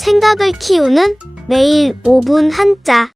생각을 키우는 매일 5분 한자.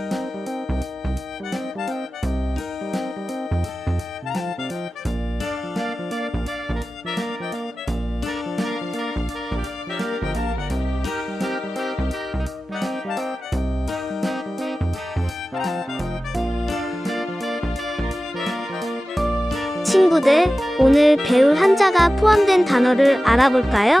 친구들, 오늘 배울 한자가 포함된 단어를 알아볼까요?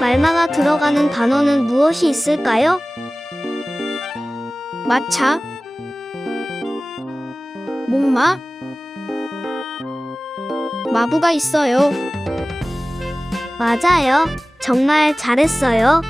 말마가 들어가는 단어는 무엇이 있을까요? 마차 목마 마부가 있어요. 맞아요. 정말 잘했어요.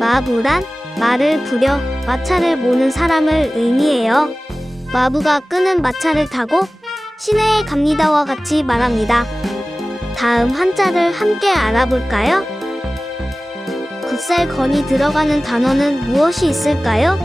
마부란 말을 부려 마차를 모는 사람을 의미해요. 마부가 끄는 마차를 타고 시내에 갑니다와 같이 말합니다. 다음 한자를 함께 알아볼까요? 굿살 건이 들어가는 단어는 무엇이 있을까요?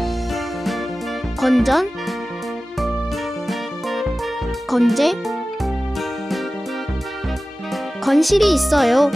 건전 건재 건실이 있어요.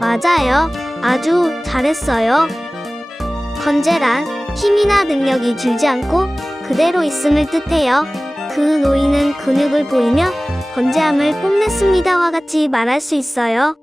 맞아요. 아주 잘했어요. 건재란 힘이나 능력이 줄지 않고 그대로 있음을 뜻해요. 그 노인은 근육을 보이며 건재함을 뽐냈습니다와 같이 말할 수 있어요.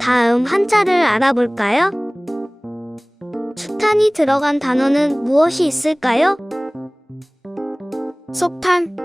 다음 한자를 알아볼까요? 수탄이 들어간 단어는 무엇이 있을까요? 속탄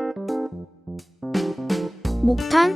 목탄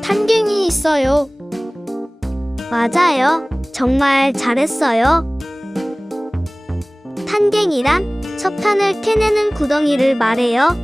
탄갱이 있어요. 맞아요. 정말 잘했어요. 탄갱이란 석탄을 캐내는 구덩이를 말해요.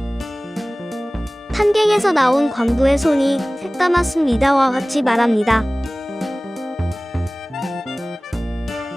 탄갱에서 나온 광부의 손이 새까맣습니다와 같이 말합니다.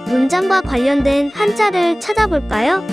문장과 관련된 한자를 찾아볼까요?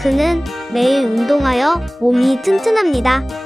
그는 매일 운동하여 몸이 튼튼합니다.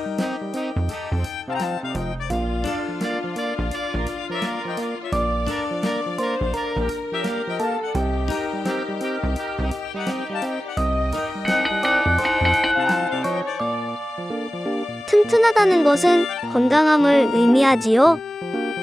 튼튼하다는 것은 건강함을 의미하지요.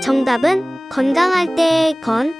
정답은 건강할 때의 건,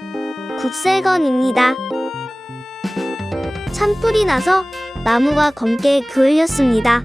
국세건입니다. 산불이 나서 나무가 검게 그을렸습니다.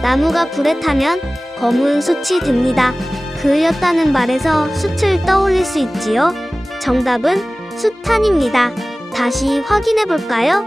나무가 불에 타면 검은 숯이 됩니다. 그을렸다는 말에서 숯을 떠올릴 수 있지요. 정답은 숯탄입니다. 다시 확인해 볼까요?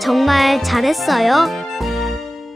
정말 잘했어요.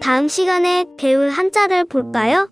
다음 시간에 배울 한자를 볼까요?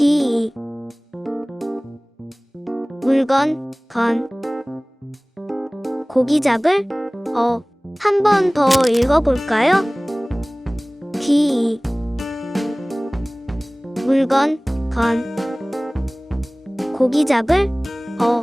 기 물건 건 고기 잡을 어 한 번 더 읽어볼까요? 기 물건 건 고기 잡을 어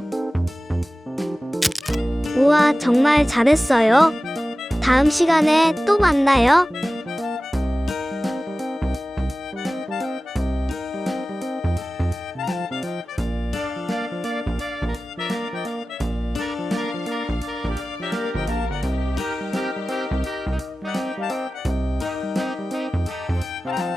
우와 정말 잘했어요. 다음 시간에 또 만나요.